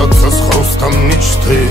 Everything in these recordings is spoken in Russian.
Рушатся с хрустом мечты.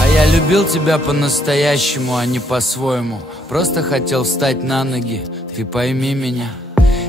А я любил тебя по-настоящему, а не по-своему. Просто хотел встать на ноги, ты пойми меня.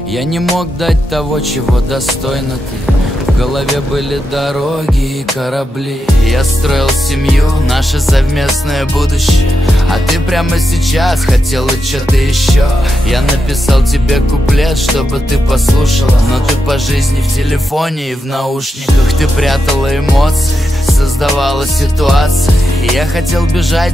Я не мог дать того, чего достойна ты В голове были дороги и корабли. Я строил семью, наше совместное будущее. А ты прямо сейчас хотела что-то еще Я написал тебе куплет, чтобы ты послушала. Но ты по жизни в телефоне и в наушниках. Ты прятала эмоции создавала ситуации. Я хотел бежать,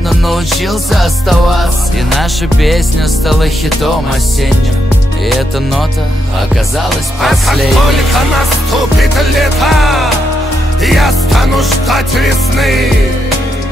но научился оставаться. И наша песня стала хитом осенним И эта нота оказалась последней. А как только наступит лето. Я стану ждать весны.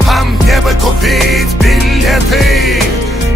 А мне бы купить билеты?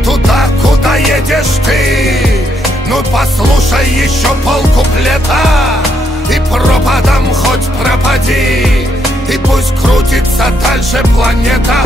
Туда, куда едешь ты? Ну послушай еще полкуплета И пропадом хоть пропади. И пусть крутится дальше планета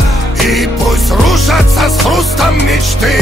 И пусть рушатся с хрустом мечты.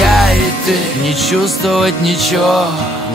Я и ты. Не чувствовать ничего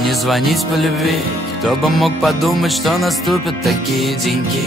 Не звонить по любви. Кто бы мог подумать, что наступят такие деньги?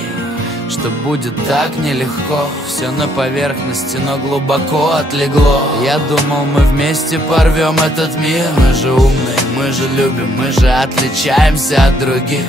Что будет так нелегко. Все на поверхности, но глубоко отлегло. Я думал, мы вместе порвем этот мир. Мы же умные, мы же любим, мы же отличаемся от других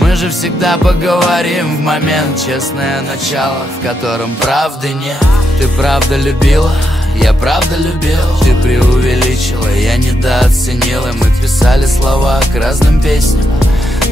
Мы же всегда поговорим в момент Честное начало, в котором правды нет. Ты правда любила? Я правда любил, ты преувеличила, я недооценил. И мы писали слова к разным песням.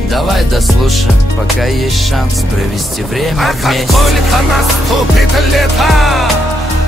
Давай дослушаем, пока есть шанс провести время А как вместе только наступит лето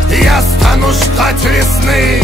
Я стану ждать весны.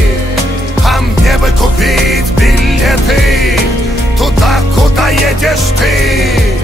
А мне бы купить билеты Туда, куда едешь ты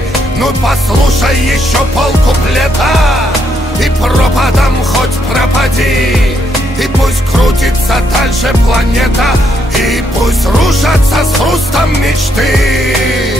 Ну послушай еще полкуплета И пропадом хоть пропади. И пусть крутится дальше планета И пусть рушатся с хрустом мечты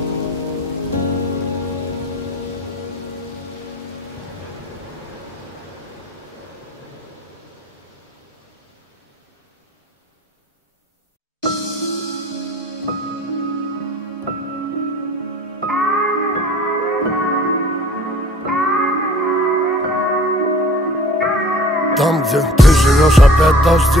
Там, где ты живешь, опять дожди.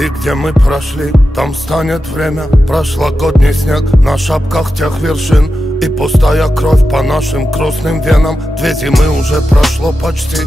И где мы прошли, там станет время. Прошлогодний снег на шапках тех вершин. И пустая кровь по нашим грустным венам. Две зимы уже прошло почти.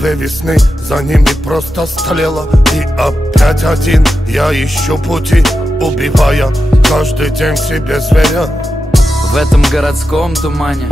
Две весны, за ними просто столело И опять один я ищу пути Убивая каждый день себе зверя. В этом городском тумане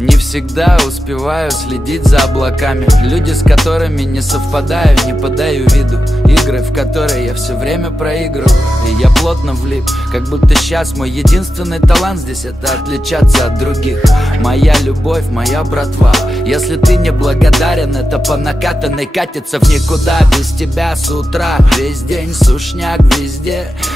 не всегда успеваю следить за облаками. Люди, с которыми не совпадаю, не подаю виду. Игры, в которые я все время проигрываю. И я плотно влип, как будто сейчас мой единственный талант здесь Это отличаться от других. Моя любовь, моя братва. Если ты не благодарен, это по накатанной катится в никуда. Без тебя с утра, весь день сушняк везде.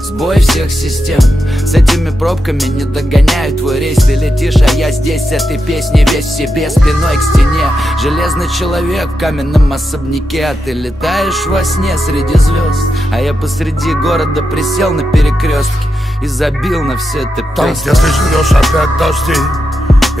Сбой всех систем. С этими пробками не догоняю твой рейс. Ты летишь, а я здесь с этой песней Весь в себе спиной к стене. Железный человек в каменном особняке. А ты летаешь во сне среди звезд. А я посреди города присел на перекрестке И забил на все это Там, где ты живешь, опять дожди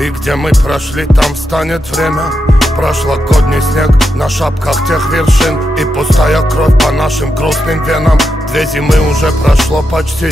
И где мы прошли, там станет время. Прошлогодний снег на шапках тех вершин И пустая кровь по нашим грустным венам. Две зимы уже прошло почти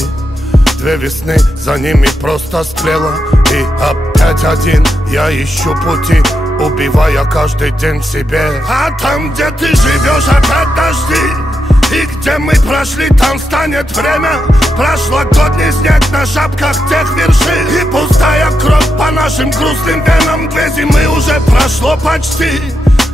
Две весны, за ними просто стрела И опять один я ищу пути Убивая каждый день себе. А там, где ты живешь, опять дожди. И где мы прошли, там станет время. Прошлогодний снег на шапках тех вершин. И пустая кровь по нашим грустным венам. Две зимы уже прошло почти.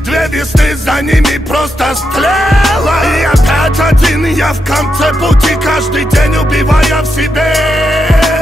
Две весны за ними просто стрела. И опять один я в конце пути Каждый день убивая в себе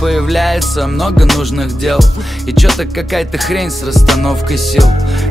появляется много нужных дел. И чё-то какая-то хрень с расстановкой сил.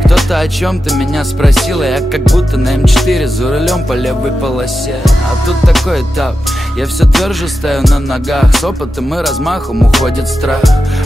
Кто-то о чем-то меня спросил, а я как будто на М4 за рулем по левой полосе. А тут такой этап я все тверже стою на ногах С опытом и размахом уходит страх.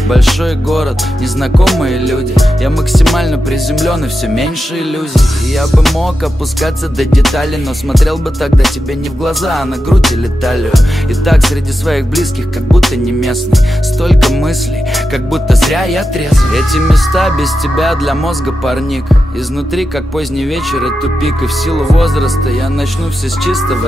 Большой город, незнакомые люди Я максимально приземлен и все меньше иллюзий. Я бы мог опускаться до деталей Но смотрел бы тогда тебе не в глаза, а на грудь или талию. И так среди своих близких, как будто не местный. Столько мыслей, как будто зря я трезв Эти места без тебя для мозга парник. Изнутри, как поздний вечер и тупик. И в силу возраста я начну все с чистого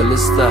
листа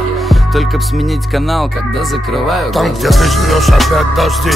Только б сменить канал, когда закрываю глаза. Там, где ты ждешь опять дожди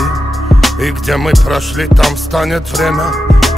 И где мы прошли, там станет время.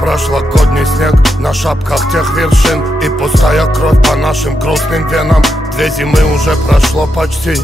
Прошлогодний снег на шапках тех вершин И пустая кровь по нашим грустным венам. Две зимы уже прошло почти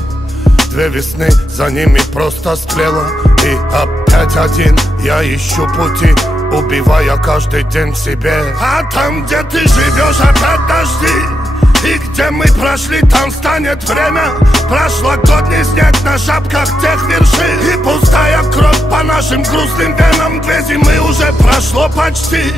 Две весны за ними просто стрела И опять один я ищу пути Убивая каждый день в себе. А там, где ты живешь, опять дожди и где мы прошли, там станет время. Прошлогодний снег на шапках тех вершин. И пустая кровь по нашим грустным венам. Две зимы уже прошло почти.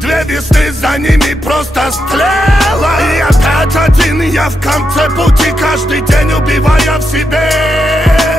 Две весны за ними просто стрела. И опять один я в конце пути Каждый день убивая в себе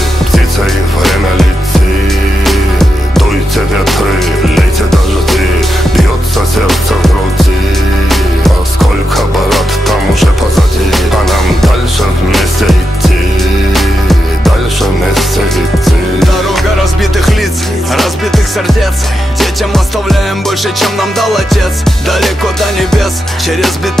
дальше, чем нам дал отец Далеко до небес, через бит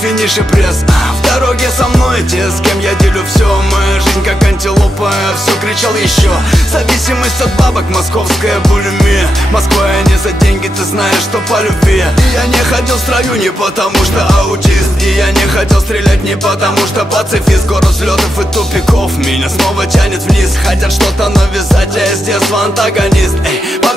финиш и пресс. В дороге со мной те, с кем я делю все Моя жизнь как антилопа, все кричал еще Зависимость от бабок, московская булимия Москва я не за деньги, ты знаешь, что по любви. И я не ходил в строю не потому что аутист. И я не хотел стрелять не потому что пацифист. Город взлетов и тупиков, меня снова тянет вниз. Хотят что-то навязать, я с детства антагонист. Эй, По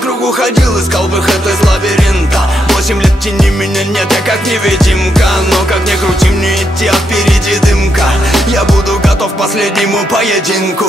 кругу ходил, искал выход из лабиринта Восемь лет тени меня нет, я как невидимка Но как не крути мне идти, а впереди дымка. Я буду готов к последнему поединку.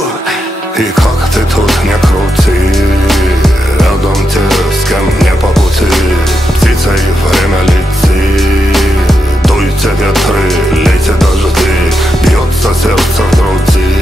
И как ты тут не крути Рядом те, с кем мне по пути Птица и время летит Дуйте ветры, лейте дожди. Бьется сердце в груди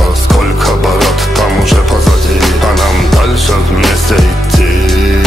А сколько бород там уже позади. А нам дальше вместе идти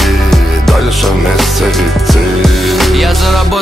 дальше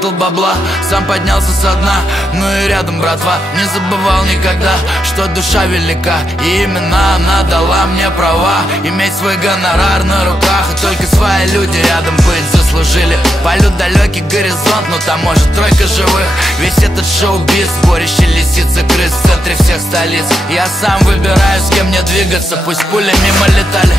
заработал бабла, сам поднялся со дна. Ну и рядом братва, не забывал никогда Что душа велика, и именно она дала мне права Иметь свой гонорар на руках. И только свои люди рядом быть заслужили. Полют далекий горизонт, но там может тройка живых. Весь этот шоу-биз, сборище лисицы крыс В центре всех столиц. Я сам выбираю, с кем мне двигаться Пусть пули мимо летали,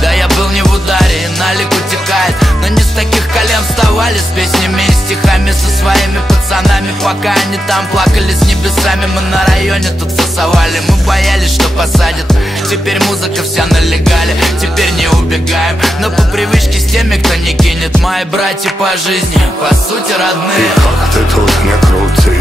да я был не в ударе И налик утекает, но не с таких колен вставали С песнями и стихами со своими пацанами. Пока они там плакали с небесами Мы на районе тут фасовали Мы боялись, что посадят. Теперь музыка вся налегали Теперь не убегаем. Но по привычке с теми, кто не кинет Мои братья по жизни, по сути родные. И как ты тут не крути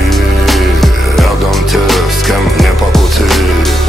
Рядом те, с кем не по пути.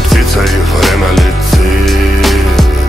Птица и время летит.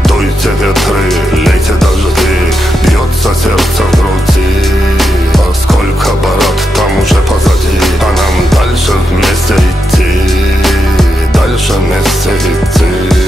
Дуйте ветры, лейте дожди Бьется сердце в груди Сколько бород там уже позади А нам дальше вместе идти Дальше вместе идти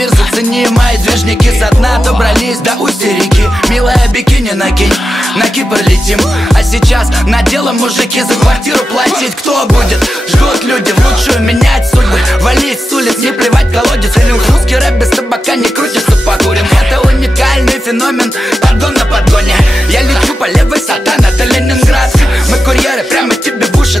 Мои движники Со дна добрались до устья реки Милая бикини накинь, на Кипр летим. А сейчас на дело мужики За квартиру платить. Кто будет? Ждут люди в лучшую менять судьбы. Валить с улиц, не плевать колодец. Или русский рэп без табака не крутится покурим. Это уникальный феномен Подгон на подгоне. Я лечу по левой сатан, это Ленинград. Мы курьеры, прямо тебе в уши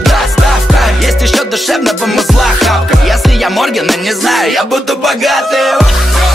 доставка Есть еще душевного музла хапка Если я Моргана, не знаю, я буду богатым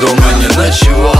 Дома не ночевал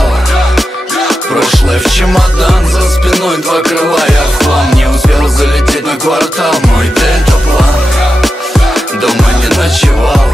Прошлое в чемодан За спиной два крыла, я в хлам Не успел залететь на квартал. Мой дельтаплан Дома не ночевал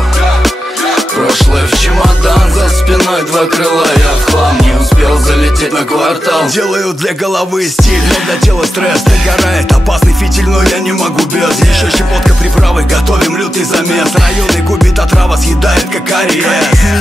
Прошлое в чемодан За спиной два крыла, я в хлам Не успел залететь на квартал. Делаю для головы стиль, но для тела стресс. Догорает опасный фитиль, но я не могу без. Еще щепотка приправы, готовим лютый замес. Районный кубит отрава съедает как ариес.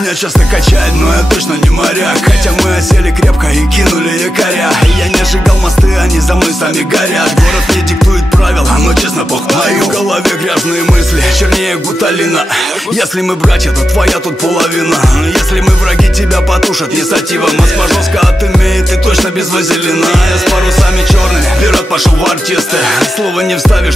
Меня часто качает, но я точно не моряк. Хотя мы осели крепко и кинули якоря. Я не сжигал мосты, они за мной сами горят. Город мне диктует правила, но честно бог в моей голове грязные мысли Чернее гуталина. Если мы братья, то твоя тут половина. Если мы враги, тебя потушат. Не сатива Москва жестко отымеет и точно без вазелина. Я с парусами черными, вперед пошел в артисты. Слова не вставишь,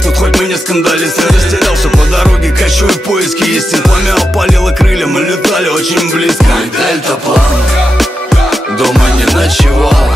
тут хоть мы не скандалисты. Растерялся по дороге, качу в поиске истин Пламя опалило крылья, мы летали очень близко. Мой дельтаплан Дома не ночевал.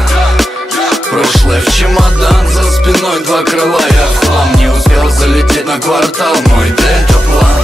Прошлое в чемодан За спиной два крыла, я в хлам. Не успел залететь на квартал Мой дельтаплан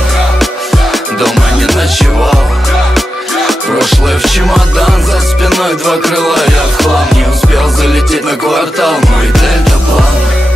Дома не ночевал Прошлое в чемодан За спиной два крыла, я в хлам Не успел залететь на квартал. Мой дельтаплан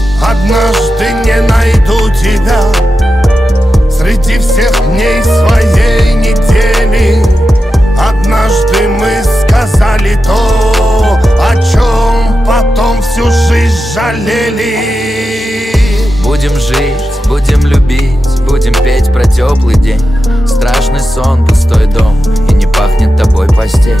сон, пустой дом, и не пахнет тобой постель.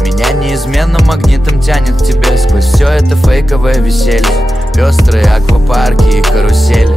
Меня неизменно магнитом тянет к тебе Сквозь все это фейковое веселье. Пестрые аквапарки и карусели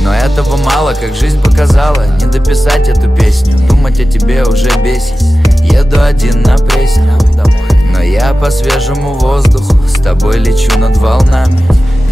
но этого мало, как жизнь показала. Не дописать эту песню, думать о тебе уже бесит. Еду один на пресне Но я по свежему воздуху С тобой лечу над волнами.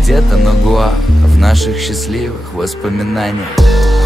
Где-то на Гуа В наших счастливых воспоминаниях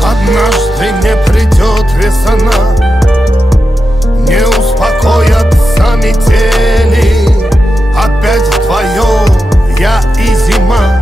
Однажды не придет весна Не успокоятся метели Опять вдвоем я и зима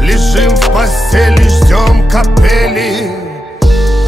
Лежим в постели, ждем капели.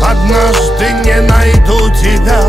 Однажды не найду тебя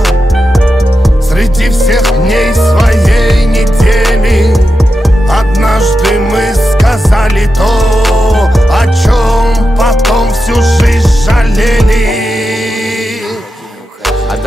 Среди всех дней своей недели. Однажды мы сказали то,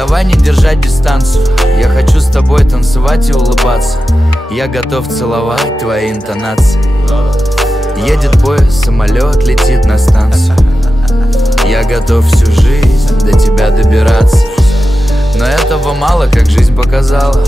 давай не держать дистанцию. Я хочу с тобой танцевать и улыбаться. Я готов целовать твои интонации. Едет поезд, самолет летит на станцию. Я готов всю жизнь до тебя добираться. Но этого мало, как жизнь показала.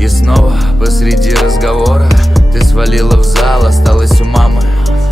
И снова посреди разговора Ты свалила в зал, осталась у мамы.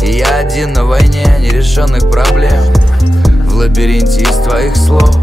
И я один на войне нерешенных проблем. В лабиринте из твоих слов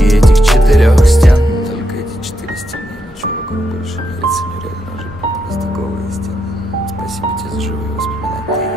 И этих четырех стен. Только эти четыре стены, ничего вокруг больше не верится. Нереально уже просто голые стены. Спасибо тебе за живые воспоминания.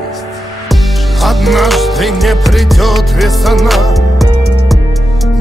Однажды не придет весна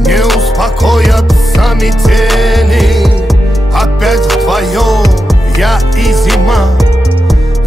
Не успокоятся метели Опять вдвоем я и зима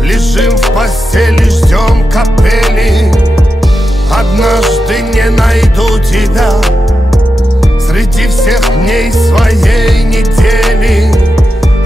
Лежим в постели, ждем капели. Однажды не найду тебя Среди всех дней своей недели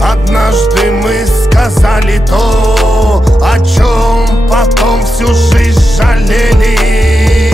Однажды мы сказали то, о чем потом всю жизнь жалели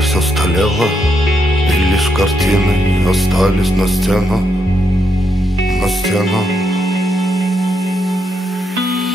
все столело И лишь картины остались на стену На стену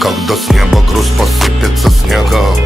Когда с неба грусть посыпется снегом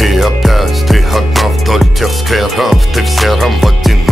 И опять ты одна вдоль тех скверов Ты в сером в одиночестве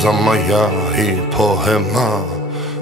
и муза моя, и поэма.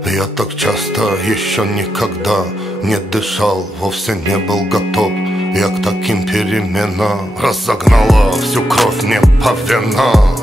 Я так часто еще никогда не дышал Вовсе не был готов. Я к таким переменам Разогнала всю кровь мне по венам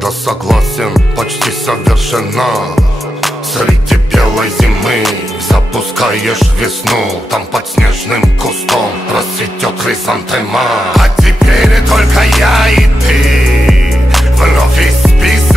Да согласен, почти совершенно Среди белой зимы запускаешь весну Там под снежным кустом расцветет хризантема. А теперь только я и ты Вновь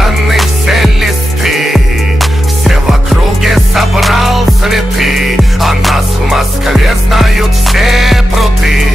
исписаны все листы Все в округе собрал цветы А нас в Москве знают все пруды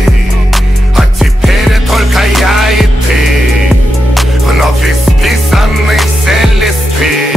А теперь только я и ты. Вновь исписаны все листы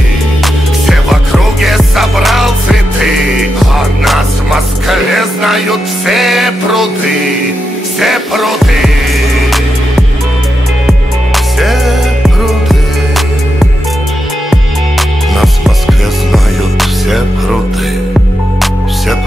Все в округе собрал цветы А нас в Москве знают все пруды Все пруды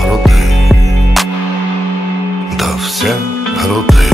брудны Да все брудны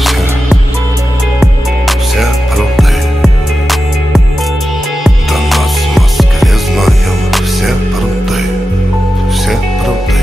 Все. Все брудны Да нас в Москве знают Все бруды Все бруды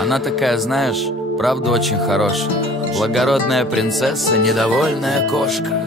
Она такая, знаешь, правда очень хорошая. Благородная принцесса, недовольная кошка.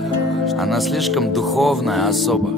Она слишком духовная особа.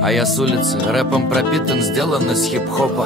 А я с улицы рэпом пропитан, сделан из хип-хопа.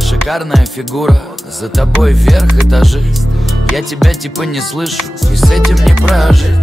Шикарная фигура, за тобой вверх этажи. Я тебя типа не слышу, и с этим не прожить.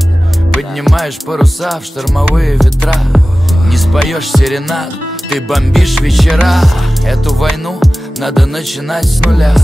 Поднимаешь паруса в штормовые ветра. Не споешь серенад, ты бомбишь вечера. Эту войну надо начинать с нуля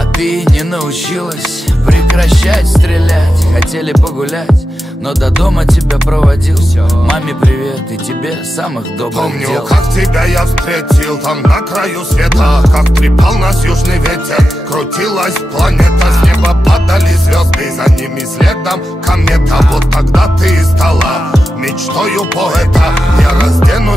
а ты не научилась прекращать стрелять. Хотели погулять, но до дома тебя проводил. Маме привет и тебе самых добрых Помню, дел. как тебя я встретил там на краю света. Как трепал нас южный ветер Крутилась планета, с неба падали звезды За ними следом комета. Вот тогда ты и стала мечтою поэта. Я раздену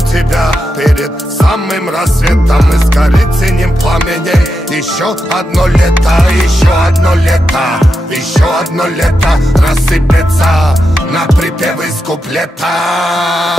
тебя перед самым рассветом И сгорит синим пламенем Еще одно лето, еще одно лето Еще одно лето рассыпется На припев из куплета.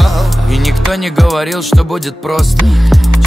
И никто не говорил, что будет просто.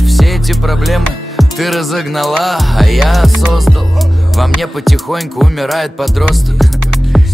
Все эти проблемы ты разогнала, а я создал. Во мне потихоньку умирает подросток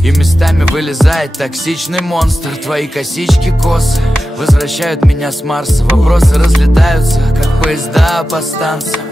и местами вылезает токсичный монстр. Твои косички косы Возвращают меня с Марса. Вопросы разлетаются, как поезда по станциям.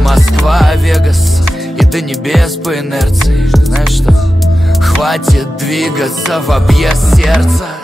Москва, Вегас И до небес по инерции. Знаешь что? Хватит двигаться в объезд сердца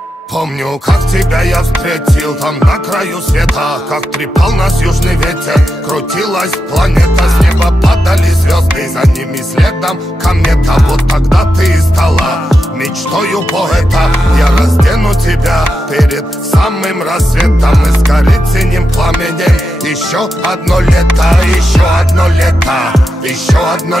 Помню, как тебя я встретил там на краю света. Как трепал нас южный ветер Крутилась планета, с неба падали звезды За ними следом комета. Вот тогда ты и стала мечтою поэта. Я раздену тебя перед самым рассветом И сгорит синим пламенем. Еще одно лето, еще одно лето Еще одно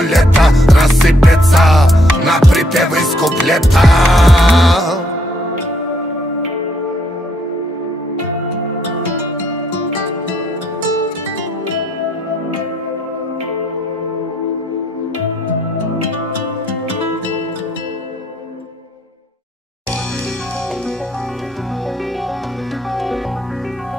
лето рассыпется На припев из куплета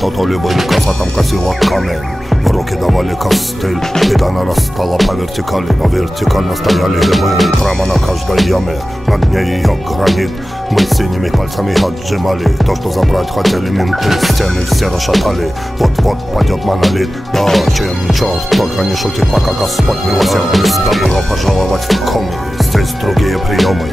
ли сказка, то, то ли быль Коса там косила камень В руки давали костыль Беда нарастала по вертикали Но вертикально стояли и мы Прямо на каждой яме На дне ее гранит Мы синими пальцами отжимали То, что забрать хотели менты Стены все расшатали Вот-вот падет монолит Да, чем черт только не шутит Пока Господь милосердный Добро пожаловать в коми Здесь другие приемы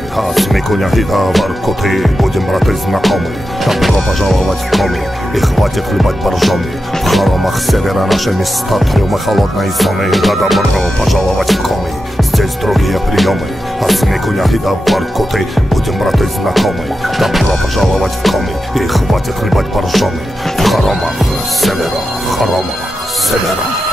А с Микуня и до Воркуты. Будем браты знакомы Добро пожаловать в коми И хватит хлебать боржоми. В хоромах севера наши места. Трюмы холодной зоны. Да добро пожаловать в коми Здесь другие приемы А с Микуня и до Воркуты. Будем браты знакомы Добро пожаловать в коми И хватит хлебать боржоми. В хоромах севера. В хоромах севера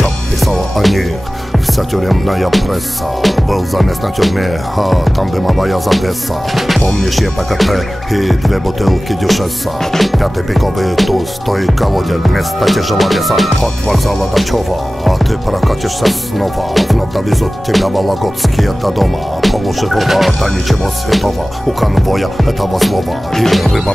Да писала о них. Вся тюремная пресса. Был замес на тюрьме, а там дымовая завеса. Помнишь ЕПКТ и две бутылки дюшеса? Пятый пиковый туз, той колоде вместо тяжеловеса. От вокзала до Чова, а ты прокатишься снова. Вновь довезут тебя Вологодские до дома. Полуживого, да ничего святого. У конвоя этого злого. И рыба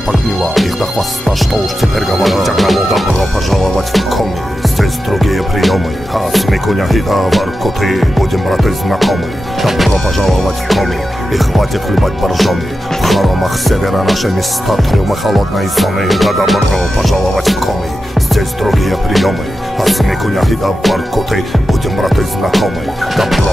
погнила их до хвоста. Что уж теперь говорить о кого Добро пожаловать в коми здесь другие приемы А с смекуня и до наворкуты Будем браты знакомы. Добро пожаловать в коми И хватит хлебать боржоми. В хоромах севера наши места Трюмы холодной зоны. Да добро пожаловать в коми Здесь другие приемы А с смекуня и до наворкуты Будем браты знакомы. Добро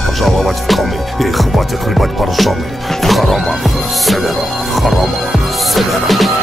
пожаловать в коми И хватит хлебать боржоми. В хоромах севера В хоромах севера.